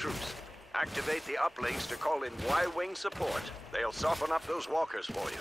troops. Activate the uplinks to call in Y-Wing support. They'll soften up those walkers for you.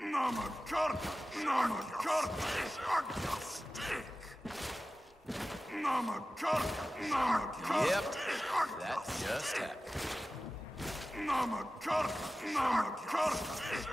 Namakarta! Namakarta! Stick! Namakarta! Namakarta! Yep, that just happened. Namakarta! Namakarta! Stick!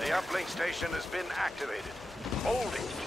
The uplink station has been activated. Hold it.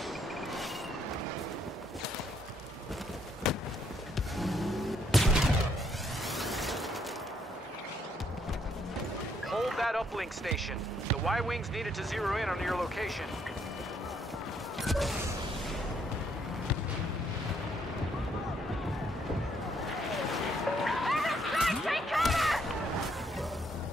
That uplink station. The Y-Wings needed to zero in on your location.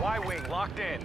Y-Wing locked in.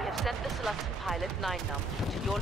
We have sent the Sullustan pilot, Nien Nunb, to your...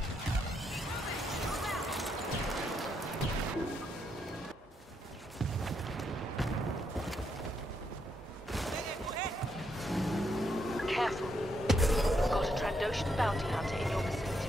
a Trandoshan bounty hunter in your vicinity.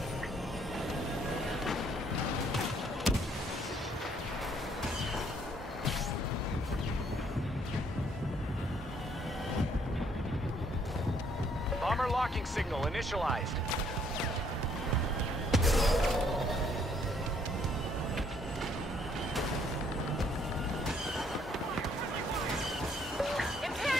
Bomber locking signal initialized.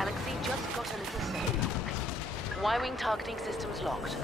Galaxy just got a little. Y-Wing targeting systems locked.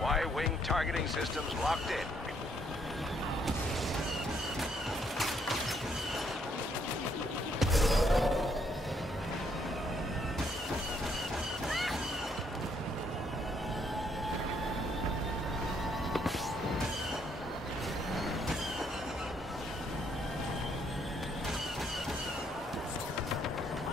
Y-Wing targeting systems locked in.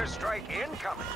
Airstrike incoming.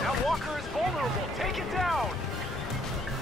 That walker is vulnerable. Take it down.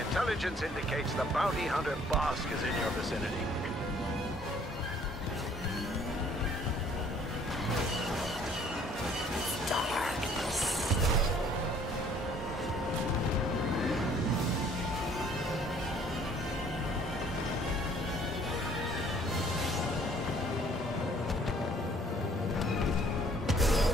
Intelligence indicates the bounty hunter Bossk is in your vicinity.